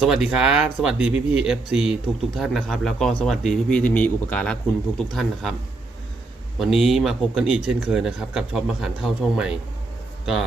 สวัสดีครับ สวัสดีพี่พี่ๆ FC ทุกทุกๆท่านนะครับ แล้วก็สวัสดีพี่พี่ๆที่มีอุปการะคุณทุกทุกๆท่านนะครับ วันนี้มาพบกันอีกเช่นเคยนะครับ กับช็อปมาขานเท่าช่องใหม่ ก็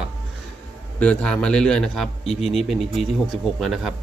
เดินทางมาเรื่อยๆนะครับ EP นี้เป็น EP ที่ 66 แล้วนะครับ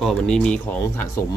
ก็วันนี้มีของสะสม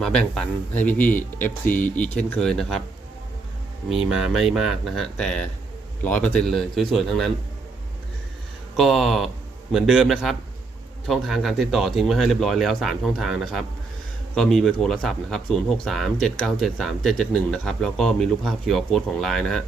มาแบ่งปันให้พี่พี่ๆ FC อีกเช่นเคยนะครับ มีมาไม่มากนะฮะแต่ร้อยเปอร์เซ็นต์เลยสวยๆทั้งนั้น ก็เหมือนเดิมนะครับ ช่องทางการติดต่อทิ้งไว้ให้เรียบร้อยแล้ว 3 ช่องทางนะครับ ก็มีเบอร์โทรศัพท์นะครับ 063 7973 771 นะครับ แล้วก็มีรูปภาพ QR Code ของ Line นะฮะ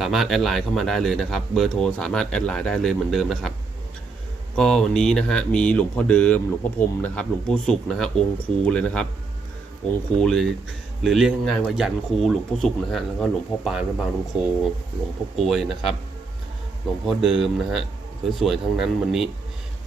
สามารถแอดไลน์เข้ามาได้เลยนะครับ เบอร์โทรสามารถแอดไลน์ได้เลยเหมือนเดิมนะครับ ก็วันนี้นะฮะ มีหลวงพ่อเดิม หลวงพ่อพรมนะครับ หลวงปู่สุขนะฮะ องค์ครูเลยนะครับ องค์ครูเลยหรือเรียกง่ายๆว่ายันครูหลวงพ่อสุขนะฮะ แล้วก็หลวงพ่อปานพระบางหลวงโค หลวงพ่อกลวยนะครับ หลวงพ่อเดิมนะฮะ สวยๆทั้งนั้นวันนี้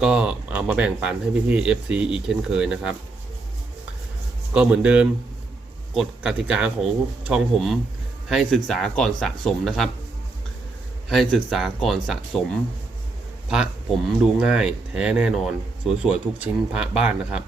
ก็เอามาแบ่งปันให้พี่ๆ FC อีกเช่นเคยนะครับ ก็เหมือนเดิมกฎกติกาของช่องผมให้ศึกษาก่อนสะสมนะครับ ให้ศึกษาก่อนสะสม พระผมดูง่ายแท้แน่นอน สวยๆทุกชิ้นพระบ้านนะครับ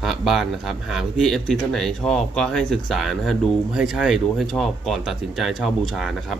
พระบ้านนะครับ หากพี่ๆ FC ท่านไหนชอบก็ให้ศึกษานะฮะดูให้ใช่ดูให้ชอบก่อนตัดสินใจเช่าบูชานะครับ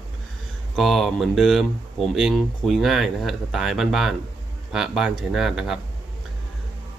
ก็เหมือนเดิม ผมเองคุยง่ายนะฮะสไตล์บ้านๆพระบ้านชัยนาทนะครับ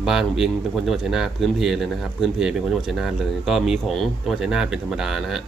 บ้านผมเองเป็นคนจังหวัดชัยนาทพื้นเพเลยนะครับ พื้นเพเป็นคนจังหวัดชัยนาทเลย ก็มีของจังหวัดชัยนาทเป็นธรรมดานะฮะ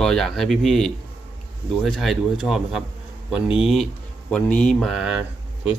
ก็อยากให้พี่ๆดูให้ใช่ดูให้ชอบนะครับ วันนี้วันนี้มา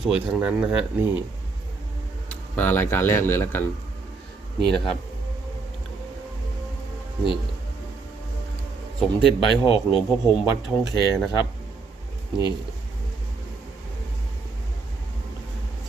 สวยๆทั้งนั้นนะฮะนี่ มารายการแรกเลยแล้วกัน นี่นะครับ นี่ สมเด็จใบหอกหลวงพ่อพรมวัดช่องแคนะครับ นี่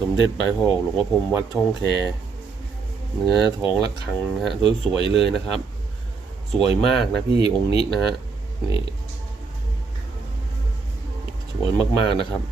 สมเด็จใบหอกหลวงพ่อพรมวัดช่องแค เนื้อทองระฆังนะฮะสวยๆเลยนะครับ สวยมากนะพี่องค์นี้นะฮะนี่ สวยมากๆนะครับ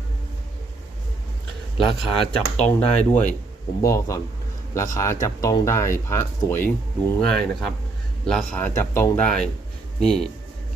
ราคาจับต้องได้ด้วย ผมบอกก่อนราคาจับต้องได้พระสวยดูง่ายนะครับ ราคาจับต้องได้ นี่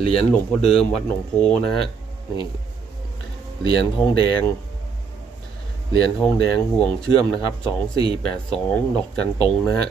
เหรียญหลวงพ่อเดิมวัดหนองโพนะฮะนี่เหรียญทองแดง เหรียญทองแดงห่วงเชื่อมนะครับสองสี่แปดสองดอกจันตรงนะฮะ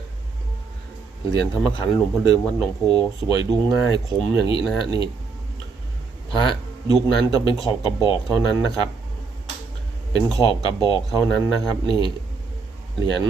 เหรียญธรรมขันหลวงพ่อเดิมวัดหนองโพสวยดูง่ายคมอย่างนี้นะฮะนี่ พระยุคนั้นจะเป็นขอบกระบอกเท่านั้นนะครับ เป็นขอบกระบอกเท่านั้นนะครับ นี่ เหรียญ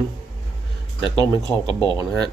แต่ต้องเป็นขอบกระบอกนะฮะ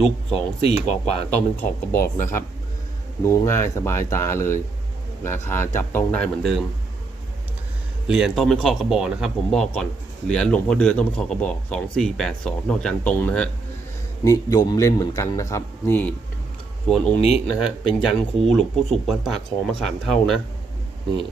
ยุคสองสี่กว่าๆต้องเป็นขอบกระบอกนะครับ ดูง่ายสบายตาเลย ราคาจับต้องได้เหมือนเดิม เหรียญต้องเป็นข้อกระบอกนะครับ ผมบอกก่อน เหรียญหลวงพ่อเดินต้องเป็นข้อกระบอกสองสี่แปดสองนอกจันตรงนะฮะนิยมเล่นเหมือนกันนะครับ นี่ส่วนองค์นี้นะฮะเป็นยันครูหลวงพ่อสุขวัดปากคลองมะขามเท่านะ นี่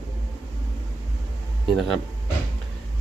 นี่นะครับ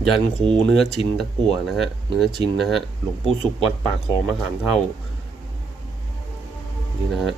ยันครูเนื้อชินตะกั่วนะฮะเนื้อชินนะฮะหลวงปู่สุขวัดปากคลองมะขามเท่านี่นะฮะ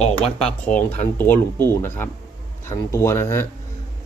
ออกวัดปากคลองทันตัวหลวงปู่นะครับ ทันตัวนะฮะ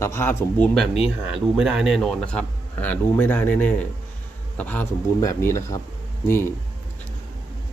สภาพสมบูรณ์แบบนี้หาดูไม่ได้แน่นอนนะครับ หาดูไม่ได้แน่ๆสภาพสมบูรณ์แบบนี้นะครับ นี่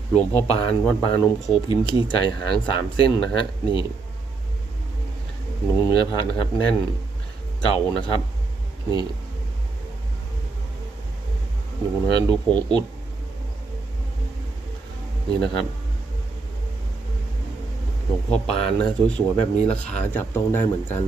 หลวงพ่อปานวัดปานมโคพิมพ์ขี้ไก่หางสามเส้นนะฮะนี่ลงเนื้อพระนะครับ แน่นเก่านะครับ นี่ดูนะดูผงอุด นี่นะครับ หลวงพ่อปานนะสวยๆแบบนี้ราคาจับต้องได้เหมือนกัน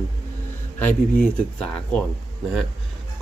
ให้พี่ๆศึกษาก่อนนะฮะ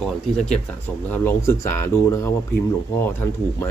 ก่อนที่จะเก็บสะสมนะครับ ลองศึกษาดูนะครับ ว่าพิมพ์หลวงพ่อท่านถูกไหม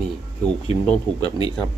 นี่ถูกพิมพ์ต้องถูกแบบนี้ครับ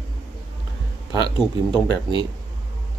พระถูกพิมพ์ต้องแบบนี้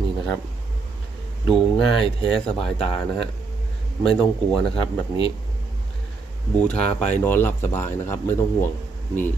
นี่นะครับ ดูง่ายแท้สบายตานะฮะไม่ต้องกลัวนะครับ แบบนี้ บูชาไปนอนหลับสบายนะครับ ไม่ต้องห่วงนี่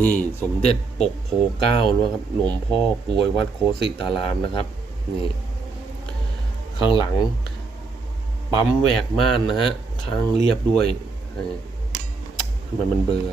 นี่สมเด็จปกโพเก้านะครับหลวงพ่อกลวยวัดโคสิตารามนะครับ นี่ ข้างหลัง ปั๊มแหวกม่านนะฮะข้างเรียบด้วยทำไมมันเบอร์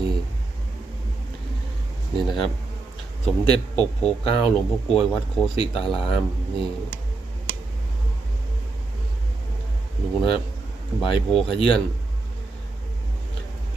นี่ นี่นะครับ สมเด็จปกโพเก้าหลวงพ่อกลวยวัดโคสิตาราม นี่ดูนะครับใบโพขยื่น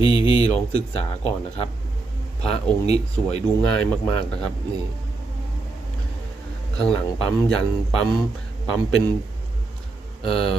พี่พี่ลองศึกษาก่อนนะครับ พระองค์นี้สวยดูง่ายมาก ๆนะครับ นี่ ข้างหลังปั๊มยันปั๊มปั๊มเป็น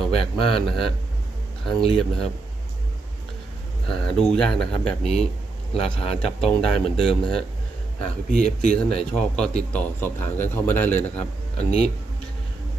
แหวกม่านนะฮะข้างเรียบนะครับ หาดูยากนะครับ แบบนี้ราคาจับต้องได้เหมือนเดิมนะฮะหากพี่เอฟซีท่านไหนชอบก็ติดต่อสอบถามกันเข้ามาได้เลยนะครับ อันนี้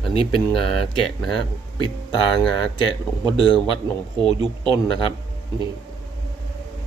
อันนี้เป็นงาแกะนะฮะปิดตางาแกะหลวงพ่อเดิมวัดหนองโพยุคต้นนะครับ นี่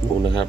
ดูนะครับ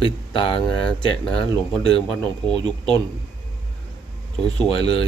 ปิดตางาแกะนะ หลวงพ่อเดิมวัดหนองโพยุคต้น สวยๆเลย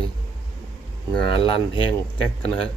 งานลั่นแห้งแก๊กกันนะฮะ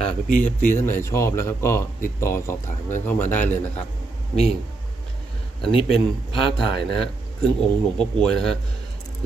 หากพี่เอฟซีท่านไหนชอบนะครับ ก็ติดต่อสอบถามกันเข้ามาได้เลยนะครับ นี่ อันนี้เป็นภาพถ่ายนะฮะครึ่งองค์หลวงพ่อกลวยนะฮะ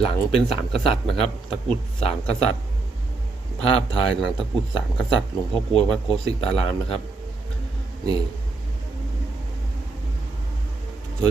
หลังเป็นสามกษัตริย์นะครับ ตะกุดสามกษัตริย์ ภาพถ่ายหลังตะกุดสามกษัตริย์หลวงพ่อกลวยวัดโคสิตารามนะครับ นี่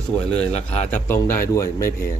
สวยๆเลย ราคาจับต้องได้ด้วยไม่แพง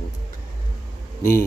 นี่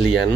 เหรียญ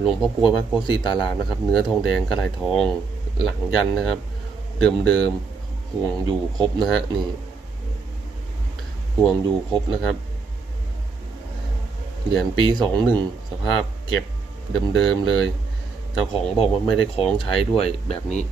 หลวงพ่อกลวยวัดโคสิตารามนะครับ เนื้อทองแดงกระไดทองหลังยันนะครับ เดิมๆห่วงอยู่ครบนะฮะนี่ ห่วงอยู่ครบนะครับ เหรียญปีสองหนึ่งสภาพเก็บเดิมๆเลย เจ้าของบอกว่าไม่ได้คล้องใช้ด้วยแบบนี้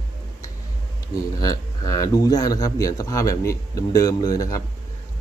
นี่นะฮะหาดูยากนะครับ เหรียญสภาพแบบนี้เดิมๆเลยนะครับ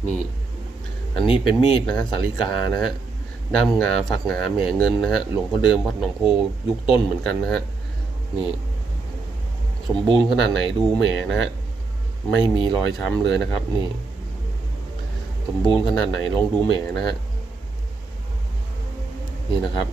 นี่ อันนี้เป็นมีดนะฮะสาริกานะฮะด้ามงาฝักงาแหมเงินนะฮะหลวงพ่อเดิมวัดหนองโพยุคต้นเหมือนกันนะฮะนี่ สมบูรณ์ขนาดไหนดูแหมนะฮะไม่มีรอยช้ำเลยนะครับ นี่ สมบูรณ์ขนาดไหนลองดูแหมนะฮะนี่นะครับ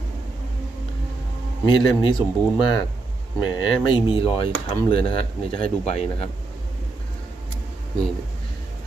มีดเล่มนี้สมบูรณ์มาก แหมไม่มีรอยช้ำเลยนะฮะนี่จะให้ดูใบนะครับ นี่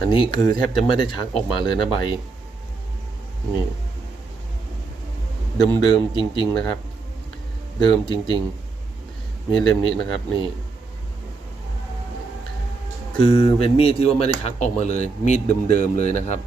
อันนี้คือแทบจะไม่ได้ชักออกมาเลยนะใบ นี่ เดิมๆจริง ๆ นะครับ เดิมจริง ๆ มีเล่มนี้นะครับ นี่ คือเป็นมีดที่ว่าไม่ได้ชักออกมาเลย มีดเดิมๆเลยนะครับ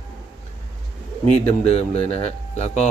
มีดเดิมๆเลยนะฮะแล้วก็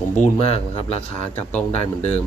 สมบูรณ์มากนะครับ ราคาจับต้องได้เหมือนเดิม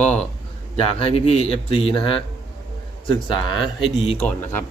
ก็ อยากให้พี่ๆ FC นะฮะศึกษาให้ดีก่อนนะครับ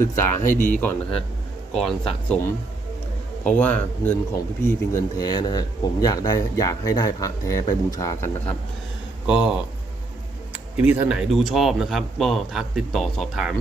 ศึกษาให้ดีก่อนนะฮะก่อนสะสม เพราะว่าเงินของพี่ๆเป็นเงินแท้นะฮะผมอยากได้อยากให้ได้พระแท้ไปบูชากันนะครับ ก็พี่ๆท่านไหนดูชอบนะครับก็ทักติดต่อสอบถาม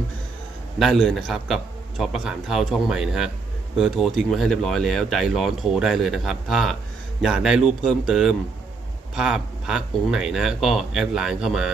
ได้เลยนะครับ กับช็อปประขามเท่าช่องใหม่นะฮะเบอร์โทรทิ้งไว้ให้เรียบร้อยแล้ว ใจร้อนโทรได้เลยนะครับ ถ้าอยากได้รูปเพิ่มเติม ภาพพระองค์ไหนนะก็แอดไลน์เข้ามา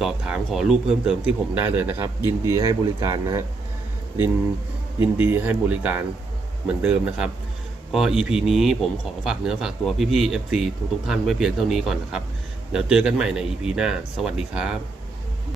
สอบถามขอรูปเพิ่มเติมที่ผมได้เลยนะครับ ยินดีให้บริการนะฮะยินยินดีให้บริการเหมือนเดิมนะครับ ก็ EP นี้ผมขอฝากเนื้อฝากตัวพี่ๆ FC ทุกๆท่านไว้เพียงเท่านี้ก่อนนะครับ เดี๋ยวเจอกันใหม่ใน EP หน้า สวัสดีครับ